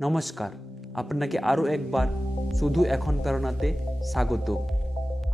নমস্কার। আপনাকে আরও একবার শুধু এখন প্রেরণাতে স্বাগত।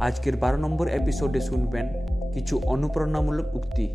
আজকের বারো নম্বর এপিসোডে শুনবেন কিছু অনুপ্রেরণামূলক উক্তি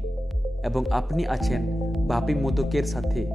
এবং আপনি আছেন বাপি মোদকের সাথে।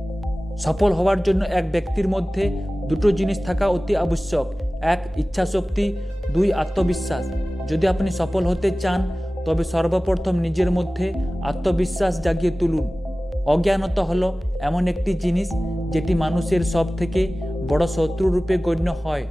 সফল হওয়ার জন্য এক ব্যক্তির মধ্যে দুটো জিনিস থাকা অতি আবশ্যক। এক, ইচ্ছাশক্তি। দুই, আত্মবিশ্বাস। যদি আপনি সফল হতে চান, তবে সর্বপ্রথম নিজের মধ্যে আত্মবিশ্বাস জাগিয়ে তুলুন। অজ্ঞানতা হলো এমন একটি জিনিস যেটি মানুষের সব থেকে বড় শত্রু রূপে গণ্য হয়।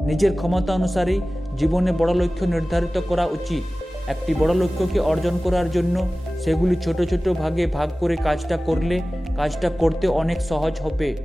নিজের ক্ষমতা অনুসারেই জীবনে বড় লক্ষ্য নির্ধারিত করা উচিত। একটি বড় লক্ষ্যকে অর্জন করার জন্য সেগুলি ছোট ছোট ভাগে ভাগ করে কাজটা করলে কাজটা করতে অনেক সহজ হবে।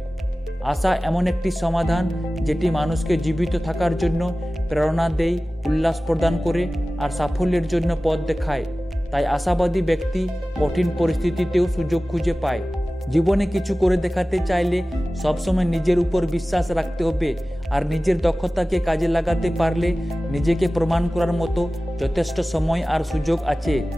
আশা এমন একটি সমাধান যেটি মানুষকে জীবিত থাকার জন্য প্রেরণা দেয়, উল্লাস প্রদান করে আর সাফল্যের জন্য পথ দেখায়। তাই আশাবাদী ব্যক্তি কঠিন পরিস্থিতিতেও সুযোগ খুঁজে পায়। জীবনে কিছু করে দেখাতে চাইলে সবসময় নিজের উপর বিশ্বাস রাখতে হবে আর নিজের দক্ষতাকে কাজে লাগাতে পারলে নিজেকে প্রমাণ করার মতো যথেষ্ট সময় আর সুযোগ আছে।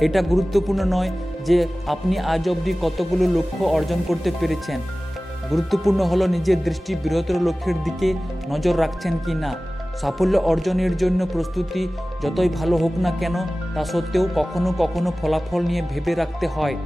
এটা গুরুত্বপূর্ণ নয় যে আপনি আজ অবধি কতগুলো লক্ষ্য অর্জন করতে পেরেছেন। গুরুত্বপূর্ণ হলো নিজের দৃষ্টি বৃহত্তর লক্ষ্যের দিকে নজর রাখছেন কি না সাফল্য অর্জনের জন্য প্রস্তুতি যতই ভালো হোক না কেন, তা সত্ত্বেও কখনো কখনো ফলাফল নিয়ে ভেবে রাখতে হয়।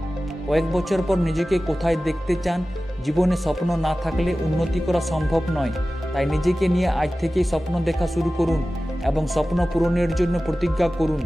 কয়েক বছর পর নিজেকে কোথায় দেখতে চান, জীবনে স্বপ্ন না থাকলে উন্নতি করা সম্ভব নয়। তাই নিজেকে নিয়ে আজ থেকেই স্বপ্ন দেখা শুরু করুন এবং স্বপ্ন পূরণের জন্য প্রতিজ্ঞা করুন।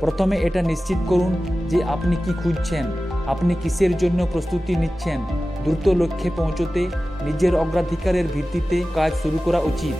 প্রথমে এটা নিশ্চিত করুন যে আপনি কি খুঁজছেন, আপনি কিসের জন্য প্রস্তুতি নিচ্ছেন। দ্রুত লক্ষ্যে পৌঁছতে, নিজের অগ্রাধিকারের ভিত্তিতে কাজ শুরু করা উচিত।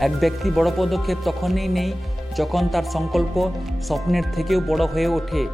এক ব্যক্তি বড় পদক্ষেপ তখনই নেই যখন তার সংকল্প স্বপ্নের থেকেও বড় হয়ে ওঠে।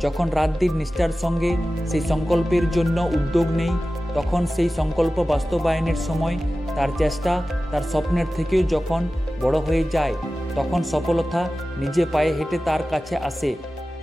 যখন রাত দিন নিষ্ঠার সঙ্গে সেই সংকল্পের জন্য উদ্যোগ নেই, তখন সেই সংকল্প বাস্তবায়নের সময় তার চেষ্টা তার স্বপ্নের থেকেও যখন বড় হয়ে যায়, তখন সফলতা নিজে পায়ে হেঁটে তার কাছে আসে।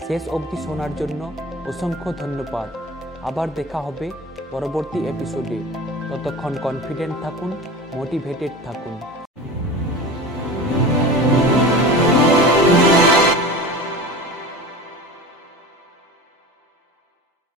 শেষ অবধি শোনার জন্য অসংখ্য ধন্যবাদ। আবার দেখা হবে পরবর্তী এপিসোডে ততক্ষণ কনফিডেন্ট থাকুন মোটিভেটেড থাকুন।